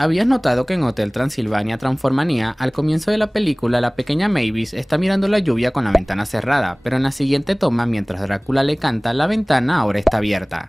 ¿Habías notado que en Hotel Transilvania Transformanía, al comienzo de la película, la pequeña Mavis está mirando la lluvia con la ventana cerrada, pero en la siguiente toma, mientras Drácula le canta, la ventana ahora está abierta?